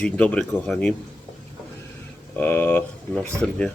Dzień dobry kochani. Na wstępie,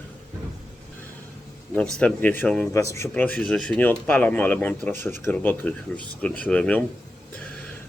na wstępie chciałbym Was przeprosić, że się nie odpalam, ale mam troszeczkę roboty, już skończyłem ją.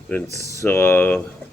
Więc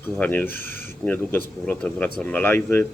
kochani, już niedługo z powrotem wracam na live'y.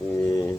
Mm,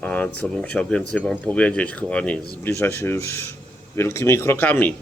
A co bym chciał więcej Wam powiedzieć, kochani, zbliża się już wielkimi krokami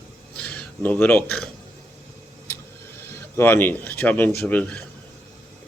nowy rok. Kochani, chciałbym, żeby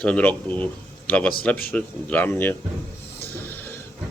ten rok był dla Was lepszy, dla mnie.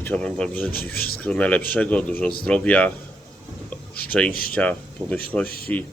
Chciałbym Wam życzyć wszystkiego najlepszego, dużo zdrowia, szczęścia, pomyślności,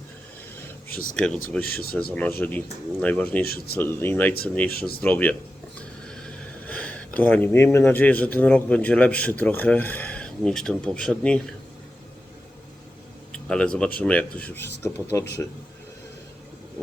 wszystkiego, co byście sobie zamarzyli. Najważniejsze i najcenniejsze zdrowie. Kochani, miejmy nadzieję, że ten rok będzie lepszy trochę niż ten poprzedni, ale zobaczymy, jak to się wszystko potoczy.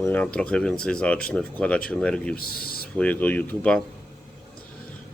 Ja trochę więcej zacznę wkładać energii w swojego YouTube'a.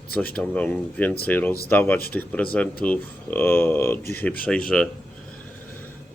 Coś tam wam więcej rozdawać tych prezentów. O, dzisiaj przejrzę,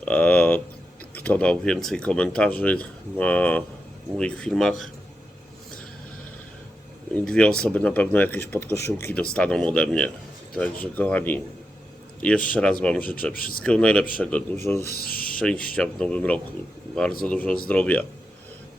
e, kto dał więcej komentarzy na moich filmach. I dwie osoby na pewno jakieś podkoszulki dostaną ode mnie. Także kochani, jeszcze raz Wam życzę wszystkiego najlepszego, dużo szczęścia w nowym roku, bardzo dużo zdrowia,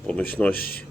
pomyślności.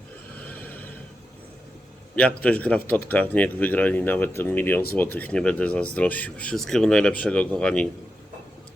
Jak ktoś gra w totka, niech wygra i nawet ten milion złotych, nie będę zazdrościł. Wszystkiego najlepszego, kochani.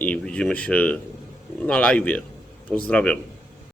I widzimy się na live. Pozdrawiam.